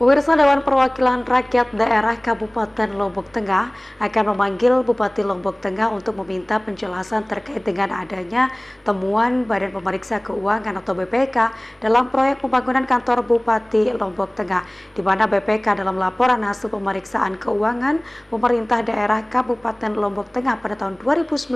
Pemirsa Dewan Perwakilan Rakyat Daerah Kabupaten Lombok Tengah akan memanggil Bupati Lombok Tengah untuk meminta penjelasan terkait dengan adanya temuan Badan Pemeriksa Keuangan atau BPK dalam proyek pembangunan kantor Bupati Lombok Tengah, di mana BPK dalam laporan hasil pemeriksaan keuangan pemerintah daerah Kabupaten Lombok Tengah pada tahun 2019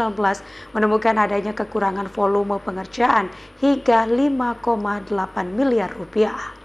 menemukan adanya kekurangan volume pengerjaan hingga 5,8 miliar rupiah.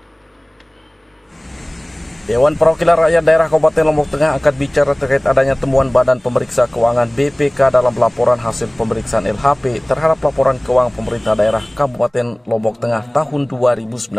Dewan Perwakilan Rakyat Daerah Kabupaten Lombok Tengah akan bicara terkait adanya temuan Badan Pemeriksa Keuangan BPK dalam laporan hasil pemeriksaan LHP terhadap laporan keuangan pemerintah daerah Kabupaten Lombok Tengah tahun 2019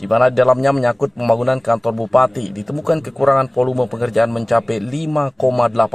di mana dalamnya menyangkut pembangunan kantor bupati ditemukan kekurangan volume pengerjaan mencapai 5,8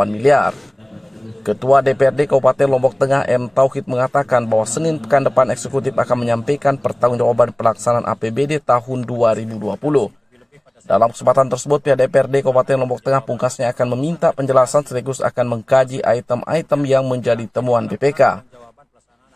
miliar. Ketua DPRD Kabupaten Lombok Tengah M. Tauhid mengatakan bahwa Senin pekan depan eksekutif akan menyampaikan pertanggungjawaban pelaksanaan APBD tahun 2020. Dalam kesempatan tersebut, pihak DPRD Kabupaten Lombok Tengah pungkasnya akan meminta penjelasan sekaligus akan mengkaji item-item yang menjadi temuan BPK.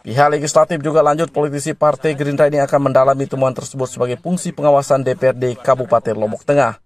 Pihak legislatif juga lanjut politisi Partai Gerindra ini akan mendalami temuan tersebut sebagai fungsi pengawasan DPRD Kabupaten Lombok Tengah.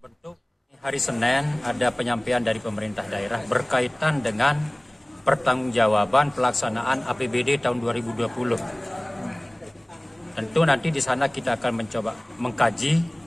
Hari Senin ada penyampaian dari pemerintah daerah berkaitan dengan pertanggungjawaban pelaksanaan APBD tahun 2020. Tentu nanti di sana kita akan mencoba mengkaji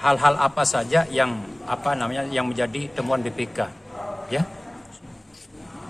hal-hal apa saja yang apa namanya yang menjadi temuan BPK ya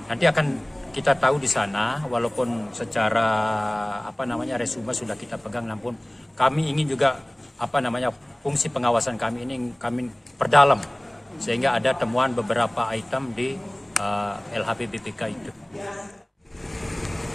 nanti akan kita tahu di sana walaupun secara apa namanya resume sudah kita pegang namun kami ingin juga apa namanya fungsi pengawasan kami ini kami perdalam sehingga ada temuan beberapa item di uh, LHP BPK itu.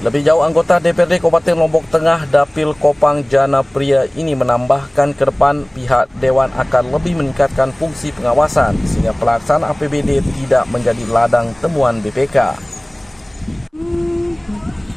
Lebih jauh, anggota DPRD Kabupaten Lombok Tengah Dapil Kopang Jana Pria ini menambahkan ke depan pihak Dewan akan lebih meningkatkan fungsi pengawasan sehingga pelaksanaan APBD tidak menjadi ladang temuan BPK.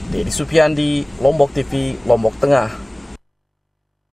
Dedi Supiandi, Lombok TV, Lombok Tengah.